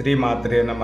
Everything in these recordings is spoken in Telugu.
శ్రీమాత్రే నమ.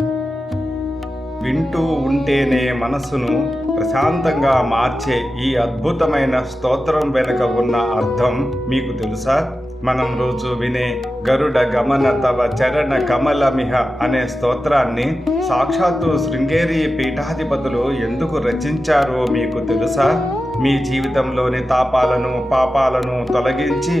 వింటూ ఉంటేనే మనసును ప్రశాంతంగా మార్చే ఈ అద్భుతమైన స్తోత్రం వెనుక ఉన్న అర్థం మీకు తెలుసా? మనం రోజు వినే గరుడ గమన తవ చరణ కమలమిహ అనే స్తోత్రాన్ని సాక్షాత్తు శృంగేరి పీఠాధిపతులు ఎందుకు రచించారో మీకు తెలుసా? మీ జీవితంలోని తాపాలను పాపాలను తొలగించి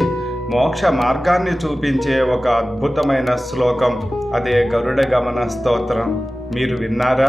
మోక్ష మార్గాన్ని చూపించే ఒక అద్భుతమైన శ్లోకం. అదే గరుడ గమన స్తోత్రం. మీరు విన్నారా?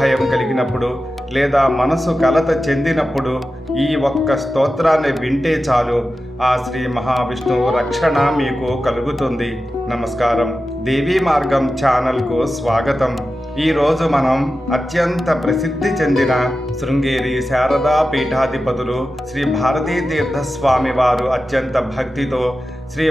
భయం కలిగినప్పుడు లేదా మనసు కలత చెందినప్పుడు ఈ ఒక్క స్తోత్రాన్ని వింటే చాలు. ఆ శ్రీ మహావిష్ణువు రక్షణ మీకు కలుగుతుంది. నమస్కారం. దేవీ మార్గం ఛానల్కు స్వాగతం. ఈ రోజు మనం అత్యంత ప్రసిద్ధి చెందిన శృంగేరి శారదా పీఠాధిపతులు శ్రీ భారతీ తీర్థ స్వామి వారు అత్యంత భక్తితో శ్రీ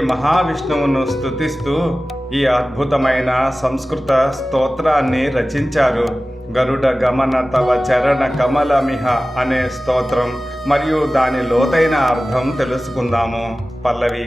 మహావిష్ణువును స్తుతిస్తూ ఈ అద్భుతమైన సంస్కృత స్తోత్రాన్ని రచించారు. గరుడ గమన తవ చరణ కమలమిహ అనే స్తోత్రం మరియు దాని లోతైన అర్థం తెలుసుకుందాము. పల్లవి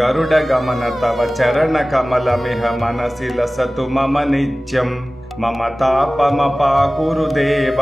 గరుడ గమన తవ చరణ కమలమిహ మనసి లసతు మమ నిత్యం. మమ తాపమ పాకురు దేవ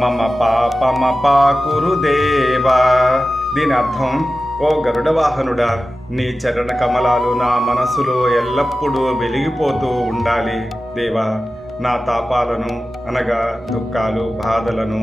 మమ పాపమ పాకురు దేవ. దీని అర్థం ఓ గరుడ వాహనుడా నీ చరణ కమలాలు నా మనసులో ఎల్లప్పుడూ వెలిగిపోతూ ఉండాలి. దేవా నా తాపాలను అనగా దుఃఖాలు బాధలను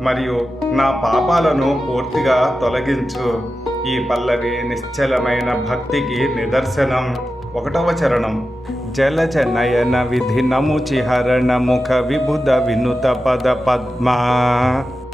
మరియు నా పాపాలను పూర్తిగా తొలగించు. ఈ పల్లవి నిశ్చలమైన భక్తికి నిదర్శనం. ఒకటవ చరణం. జలచ నయన విధి నముచిహరణ ముఖ విబుధ వినుత పద పద్మ.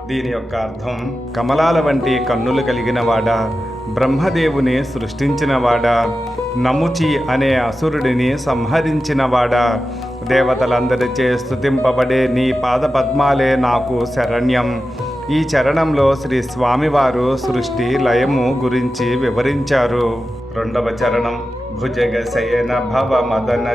దీని యొక్క అర్థం కమలాల వంటి కన్నులు కలిగిన వాడా బ్రహ్మదేవుని సృష్టించినవాడా నముచి అనే అసురుడిని సంహరించినవాడా. దేవతలందరిచే స్థుతింపబడే నీ పాదపద్మాలే నాకు శరణ్యం. ఈ చరణంలో శ్రీ స్వామివారు సృష్టి లయము గురించి వివరించారు. రెండవ చరణం. భుజగ శయన భవ మదన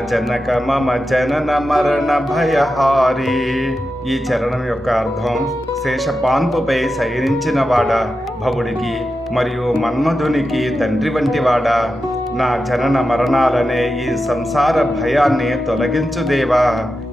జనక మమ జనన మరణ భయహారి. ఈ చరణం యొక్క అర్థం శేషపాన్పుపై శయనించినవాడా భవుడికి మరియు మన్మధునికి తండ్రి వంటివాడా. నా జనన మరణాలనే ఈ సంసార భయాన్ని తొలగించు దేవా.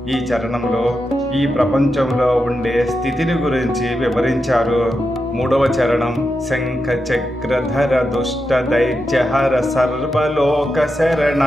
ఈ చరణంలో ఈ ప్రపంచంలో ఉండే స్థితిని గురించి వివరించారు. మూడవ చరణం శంఖ చక్రధర దుష్ట దైత్యహర సర్వలోక శరణ.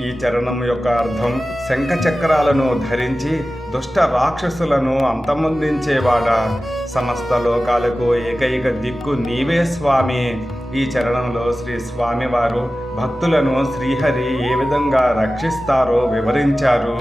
ఈ చరణం యొక్క అర్థం శంఖ చక్రాలను ధరించి దుష్ట రాక్షసులను అంతమొందించేవాడా. సమస్త లోకాలకు ఏకైక దిక్కు నీవే స్వామి. ఈ చరణంలో శ్రీ స్వామివారు భక్తులను శ్రీహరి ఏ విధంగా రక్షిస్తారో వివరించారు.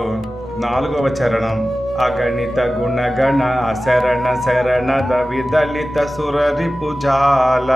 నాలుగవ చరణం. అగణిత గుణగణ అశరణ శరణద విదలిత సురరి పుజాల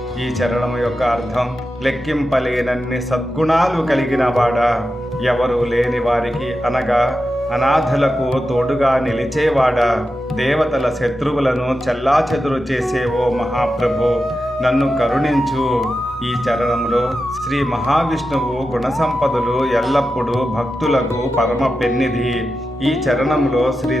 ఈ చరణం యొక్క అర్థం లెక్కింపలేనన్ని సద్గుణాలు కలిగిన వాడా. ఎవరు లేని వారికి అనగా అనాథలకు తోడుగా నిలిచేవాడా. దేవతల శత్రువులను చెల్లాచెదురు చేసే ఓ మహాప్రభు నన్ను కరుణించు. ఈ చరణంలో శ్రీ మహావిష్ణువు గుణసంపదలు ఎల్లప్పుడూ భక్తులకు పరమ పెన్నిధి. ఈ చరణంలో శ్రీ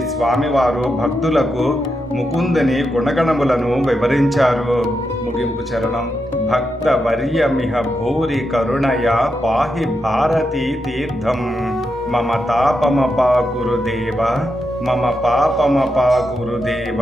స్వామివారు భక్తులకు ముకుందని గుణగణములను వివరించారు. ముగింపు చరణం. భక్త వర్యమిహ భూరి కరుణయా పాహి భారతీ తీర్థం మమ తాపమ దేవ మమ పాపమ దేవ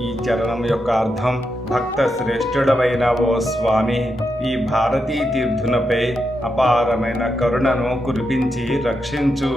ఈ చరణం యొక్క అర్థం భక్త శ్రేష్ఠుడవైన ఓ స్వామి ఈ భారతీ తీర్థునపై అపారమైన కరుణను కురిపించి రక్షించు.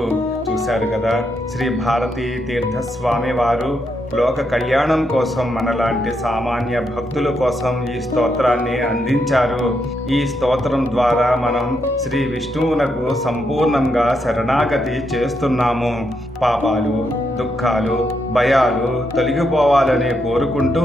చూశారు కదా శ్రీ భారతీ తీర్థ స్వామి వారు లోక కళ్యాణం కోసం మనలాంటి సామాన్య భక్తుల కోసం ఈ స్తోత్రాన్ని అందించారు. ఈ స్తోత్రం ద్వారా మనం శ్రీ విష్ణువునకు సంపూర్ణంగా శరణాగతి చేస్తున్నాము. పాపాలు దుఃఖాలు భయాలు తొలగిపోవాలని కోరుకుంటూ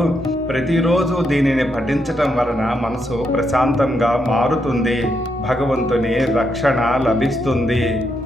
ప్రతిరోజు దీనిని పఠించటం వలన మనసు ప్రశాంతంగా మారుతుంది భగవంతుని రక్షణ లభిస్తుంది.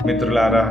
మిత్రులారా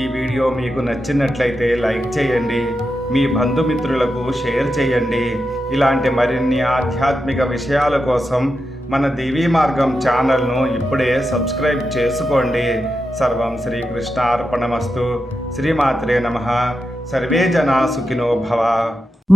ఈ వీడియో మీకు నచ్చినట్లయితే లైక్ చేయండి మీ బంధుమిత్రులకు షేర్ చేయండి. ఇలాంటి మరిన్ని ఆధ్యాత్మిక విషయాల కోసం మన దేవీ మార్గం ఛానల్ను ఇప్పుడే సబ్స్క్రైబ్ చేసుకోండి. సర్వం శ్రీకృష్ణ శ్రీకృష్ణార్పణమస్తు శ్రీమాత్రే నమ. సర్వే జనా సుఖినో భవ.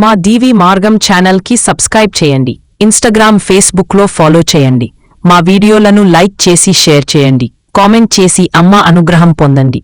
మా డీవీ మార్గం ఛానల్కి సబ్స్క్రైబ్ చేయండి. ఇన్స్టాగ్రామ్ ఫేస్బుక్లో ఫాలో చేయండి. మా వీడియోలను లైక్ చేసి షేర్ చేయండి. కామెంట్ చేసి అమ్మ అనుగ్రహం పొందండి.